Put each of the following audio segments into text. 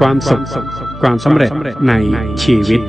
ความสุข ความสำเร็จในชีวิต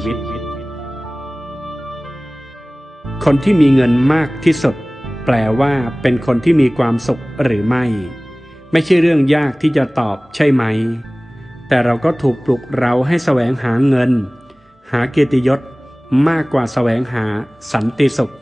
คนที่มีเงินมากที่สุด แปลว่าเป็นคนที่มีความสุขหรือไม่ ไม่ใช่เรื่องยากที่จะตอบใช่ไหม แต่เราก็ถูกปลุกเราให้แสวงหาเงิน หาเกียรติยศมากกว่าแสวงหาสันติสุข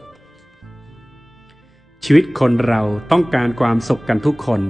ชีวิตคนเราต้องการความสุขกันทุกคน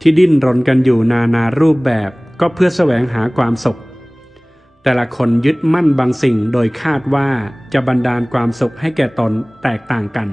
ที่ดิ้นรนกันอยู่นานารูปแบบ ก็เพื่อแสวงหาความสุข แต่ละคนยึดมั่นบางสิ่งโดยคาดว่าจะบันดาลความสุขให้แก่ตนแตกต่างกัน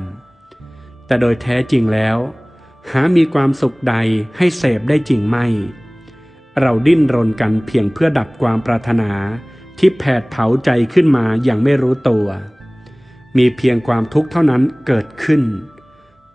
แต่โดยแท้จริงแล้ว หามีความสุขใดให้เสพได้จริงไม่ เราดิ้นรนกันเพียงเพื่อดับความปรารถนาที่แผดเผาใจขึ้นมาอย่างไม่รู้ตัว มีเพียงความทุกข์เท่านั้นเกิดขึ้น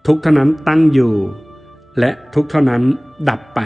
ทุกเท่านั้นตั้งอยู่ และทุกเท่านั้นดับไป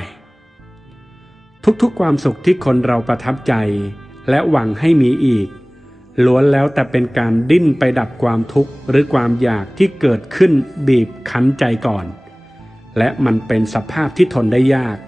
ทุกๆความสุขที่คนเราประทับใจ และหวังให้มีอีก ล้วนแล้วแต่เป็นการดิ้นไปดับความทุกข์หรือความอยากที่เกิดขึ้นบีบคั้นใจก่อน และมันเป็นสภาพที่ทนได้ยาก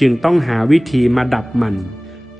จึงต้องหาวิธีมาดับมัน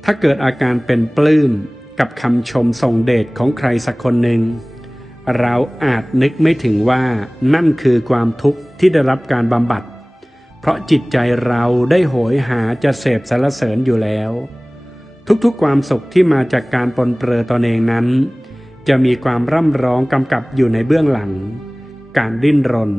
ถ้าเกิดอาการเป็นปลื้มกับคำชมส่งเดชของใครสักคนหนึ่งเราอาจนึกไม่ถึงว่านั่นคือความทุกข์ที่ได้รับการบำบัด เพราะจิตใจเราได้โหยหาจะเสพสารเสริญอยู่แล้ว ทุกๆความสุขที่มาจากการปนเปื้อตนเองนั้น จะมีความร่ำร้องกำกับอยู่ในเบื้องหลัง การดิ้นรน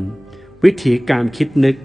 วิธีการคิดนึก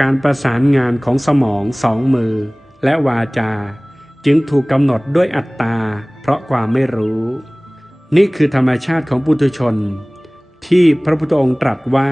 การประสานงานของสมองสองมือ และวาจา จึงถูกกำหนดด้วยอัตตา เพราะความไม่รู้ นี่คือธรรมชาติของปุถุชน ที่พระพุทธองค์ตรัสว่า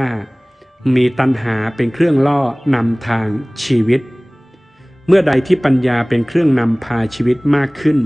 มีตัณหาเป็นเครื่องล่อนำทางชีวิต เมื่อใดที่ปัญญาเป็นเครื่องนำพาชีวิตมากขึ้น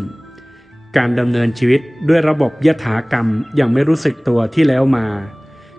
การดำเนินชีวิตด้วยระบบยถากรรมอย่างไม่รู้สึกตัวที่แล้วมา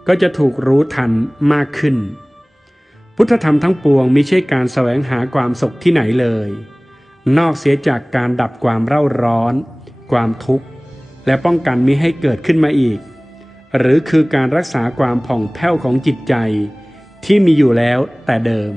ก็จะถูกรู้ทันมากขึ้น พุทธธรรมทั้งปวงมิใช่การแสวงหาความสุขที่ไหนเลย นอกเสียจากการดับความเร่าร้อน ความทุกข์ และป้องกันมิให้เกิดขึ้นมาอีก หรือคือการรักษาความผ่องแผ้วของจิตใจ ที่มีอยู่แล้วแต่เดิม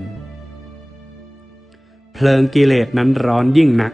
เพลิงกิเลสนั้นร้อนยิ่งนัก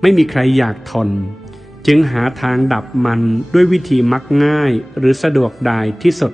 ไม่มีใครอยากทน จึงหาทางดับมันด้วยวิธีมักง่ายหรือสะดวกดายที่สุด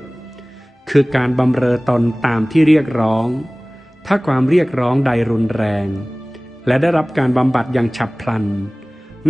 คือการบำเรอตนตามที่เรียกร้อง ถ้าความเรียกร้องใดรุนแรง และได้รับการบำบัดอย่างฉับพลัน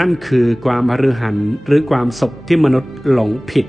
นั่นคือความอรือหันหรือความสุขที่มนุษย์หลงผิด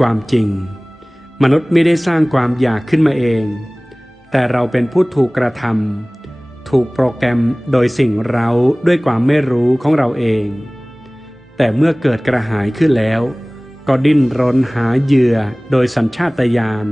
ความจริง มนุษย์ไม่ได้สร้างความอยากขึ้นมาเอง แต่เราเป็นผู้ถูกกระทำถูกโปรแกรมโดยสิ่งเราด้วยความไม่รู้ของเราเอง แต่เมื่อเกิดกระหายขึ้นแล้ว ก็ดิ้นรนหาเหยื่อโดยสัญชาตญาณ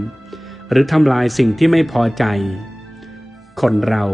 หรือทำลายสิ่งที่ไม่พอใจ คนเรา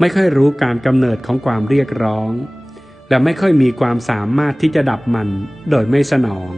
ไม่ค่อยรู้การกำเนิดของความเรียกร้อง และไม่ค่อยมีความสามารถที่จะดับมันโดยไม่สนอง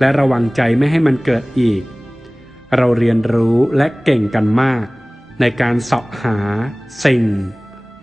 และระวังใจไม่ให้มันเกิดอีก เราเรียนรู้และเก่งกันมาก ในการเสาะหาสิ่ง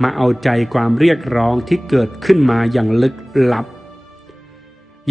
มาเอาใจความเรียกร้องที่เกิดขึ้นมาอย่างลึกลับ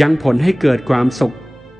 ยังผลให้เกิดความสุข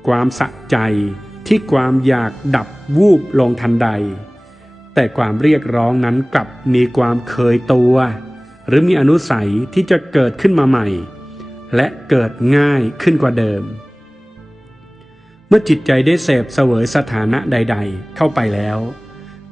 ความสะใจที่ความอยากดับวูบลงทันใด แต่ความเรียกร้องนั้นกลับมีความเคยตัว หรือมีอนุสัยที่จะเกิดขึ้นมาใหม่ และเกิดง่ายขึ้นกว่าเดิม มื่อจิตใจได้เสพเสวยสถานะใด ๆ เข้าไปแล้ว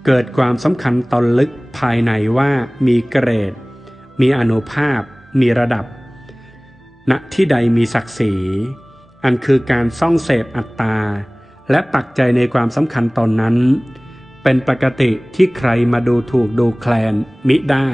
เกิดความสำคัญตอนลึกภายในว่ามีเกรด มีอนุภาพ มีระดับ ณที่ใดมีศักดิ์ศรีอันคือการซ่องเสพอัตตา และปักใจในความสำคัญตอนนั้น เป็นปกติที่ใครมาดูถูกดูแคลนมิได้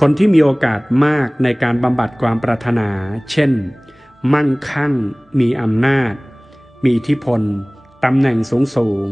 คนที่มีโอกาสมากในการบำบัดความปรารถนา เช่น มั่งคั่ง มีอำนาจ มีอิทธิพลตำแหน่งสูงสูง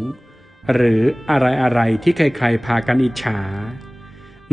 หรืออะไรอะไรที่ใครๆพากันอิจฉา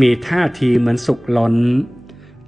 มีท่าทีเหมือนสุขล้น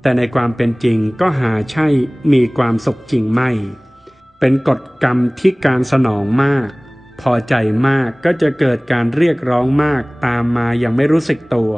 แต่ในความเป็นจริงก็หาใช่มีความสุขจริงไม่ เป็นกฎกรรมที่การสนองมาก พอใจมากก็จะเกิดการเรียกร้องมากตามมาอย่างไม่รู้สึกตัว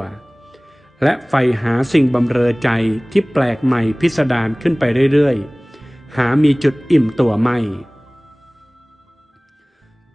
และใฝ่หาสิ่งบำเรอใจที่แปลกใหม่พิสดารขึ้นไปเรื่อยๆ หามีจุดอิ่มตัวไม่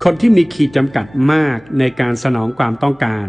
คนที่มีขีดจำกัดมากในการสนองความต้องการ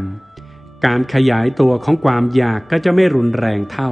การขยายตัวของความอยากก็จะไม่รุนแรงเท่า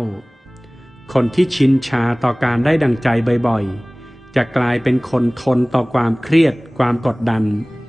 คนที่ชินชาต่อการได้ดังใจบ่อยๆ จะกลายเป็นคนทนต่อความเครียด ความกดดัน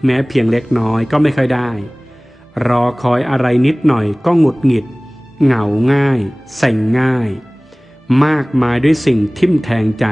แม้เพียงเล็กน้อยก็ไม่ค่อยได้ รอคอยอะไรนิดหน่อยก็หงุดหงิด เหงาง่ายเส่งง่าย มากมายด้วยสิ่งทิ่มแทงใจ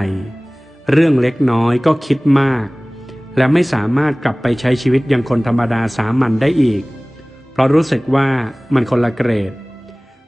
เรื่องเล็กน้อยก็คิดมาก และไม่สามารถกลับไปใช้ชีวิตอย่างคนธรรมดาสามัญได้อีก เพราะรู้สึกว่ามันคนละเกรด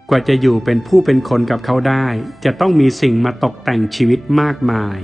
กว่าจะอยู่เป็นผู้เป็นคนกับเขาได้ จะต้องมีสิ่งมาตกแต่งชีวิตมากมาย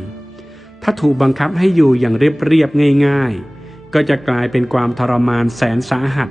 ถ้าถูกบังคับให้อยู่อย่างเรียบๆง่าย ๆ ก็จะกลายเป็นความทรมานแสนสาหัส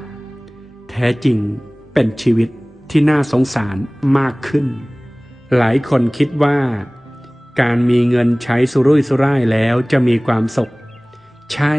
แท้จริงเป็นชีวิตที่น่าสงสารมากขึ้น หลายคนคิดว่า การมีเงินใช้สุรุ่ยสุร่ายแล้วจะมีความสุข ใช่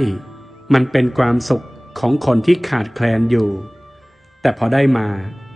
มันเป็นความสุขของคนที่ขาดแคลนอยู่ แต่พอได้มา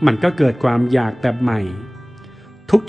มันก็เกิดความอยากแบบใหม่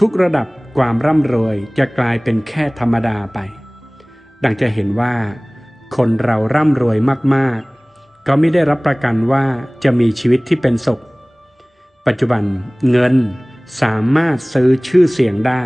ทุกๆระดับความร่ำรวยจะกลายเป็นแค่ธรรมดาไป ดังจะเห็นว่า คนเราร่ำรวยมากๆ ก็ไม่ได้รับประกันว่าจะมีชีวิตที่เป็นสุข ปัจจุบันเงินสามารถซื้อชื่อเสียงได้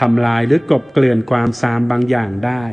ทำลายหรือกบเกลื่อนความซามบางอย่างได้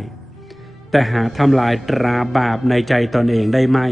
แต่หาทำลายตราบาปในใจตนเองได้ไม่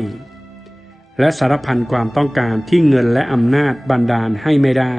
และสารพันความต้องการที่เงินและอำนาจบันดาลให้ไม่ได้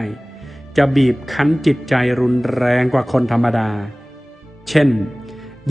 จะบีบคั้นจิตใจรุนแรงกว่าคนธรรมดา เช่น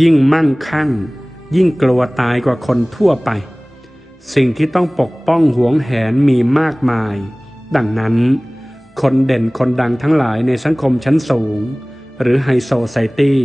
ยิ่งมั่งคั่ง ยิ่งกลัวตายกว่าคนทั่วไป สิ่งที่ต้องปกป้องหวงแหนมีมากมาย ดังนั้น คนเด่นคนดังทั้งหลายในสังคมชั้นสูง หรือไฮโซไซตี้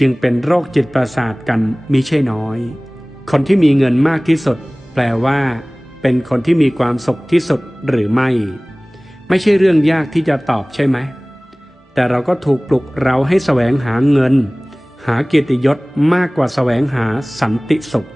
จึงเป็นโรคจิตประสาทกันมิใช่น้อย คนที่มีเงินมากที่สุด แปลว่า เป็นคนที่มีความสุขที่สุดหรือไม่ ไม่ใช่เรื่องยากที่จะตอบใช่ไหม แต่เราก็ถูกปลุกเราให้แสวงหาเงิน หาเกียรติยศมากกว่าแสวงหาสันติสุข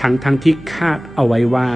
ทั้งทั้งที่คาดเอาไว้ว่า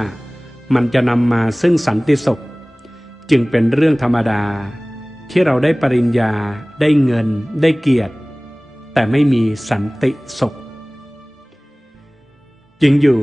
มันจะนำมาซึ่งสันติสุข จึงเป็นเรื่องธรรมดา ที่เราได้ปริญญา ได้เงิน ได้เกียรติ แต่ไม่มีสันติสุขจริงอยู่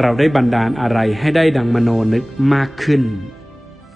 เราได้บันดาลอะไรให้ได้ดังมโนนึกมากขึ้น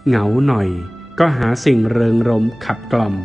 เหงาหน่อยก็หาสิ่งเริงรมขับกล่อม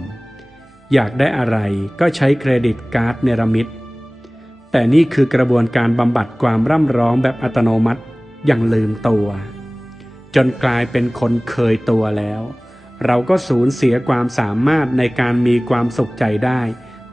อยากได้อะไรก็ใช้เครดิตการ์ดเนรมิต แต่นี่คือกระบวนการบำบัดความร่ำร้องแบบอัตโนมัติอย่างลืมตัว จนกลายเป็นคนเคยตัวแล้ว เราก็สูญเสียความสามารถในการมีความสุขใจได้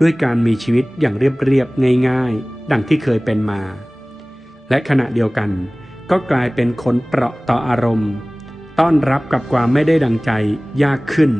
ด้วยการมีชีวิตอย่างเรียบๆง่าย ๆ ดังที่เคยเป็นมา และขณะเดียวกัน ก็กลายเป็นคนเปราะต่ออารมณ์ ต้อนรับกับความไม่ได้ดังใจยากขึ้น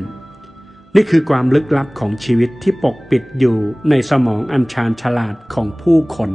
นี่คือความลึกลับของชีวิตที่ปกปิดอยู่ในสมองอันชาญฉลาดของผู้คน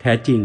แท้จริง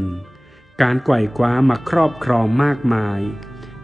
การไกว่คว้ามาครอบครองมากมาย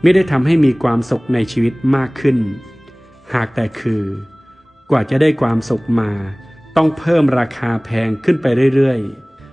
ไม่ได้ทำให้มีความสุขในชีวิตมากขึ้น หากแต่คือ กว่าจะได้ความสุขมา ต้องเพิ่มราคาแพงขึ้นไปเรื่อย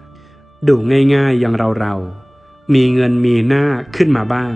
ๆ ดูง่ายๆอย่างเราๆ มีเงินมีหน้าขึ้นมาบ้าง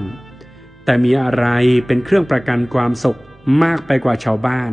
แต่มีอะไรเป็นเครื่องประกันความสุขมากไปกว่าชาวบ้าน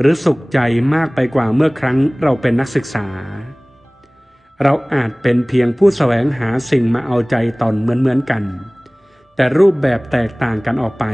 หรือสุขใจมากไปกว่าเมื่อครั้งเราเป็นนักศึกษา เราอาจเป็นเพียงผู้แสวงหาสิ่งมาเอาใจตอนเหมือนๆกัน แต่รูปแบบแตกต่างกันออกไป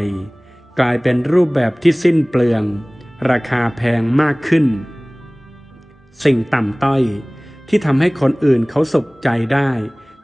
กลายเป็นรูปแบบที่สิ้นเปลือง ราคาแพงมากขึ้น สิ่งต่ำต้อยที่ทำให้คนอื่นเขาสุขใจได้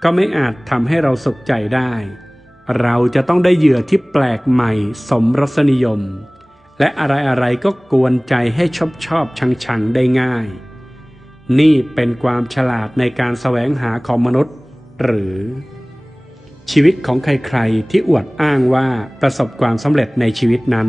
ก็ไม่อาจทำให้เราสุขใจได้ เราจะต้องได้เหยื่อที่แปลกใหม่สมรสนิยม และอะไรๆก็กวนใจให้ชอบชอบชังชังได้ง่าย นี่เป็นความฉลาดในการแสวงหาของมนุษย์ หรือ ชีวิตของใครๆ ที่อวดอ้างว่าประสบความสำเร็จในชีวิตนั้น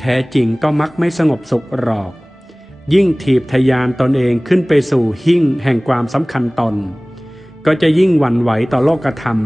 แท้จริงก็มักไม่สงบสุขหรอก ยิ่งถีบทยานตนเองขึ้นไปสู่หิ่งแห่งความสำคัญตน ก็จะยิ่งหวั่นไหวต่อโลกธรรม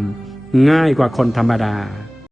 ง่ายกว่าคนธรรมดา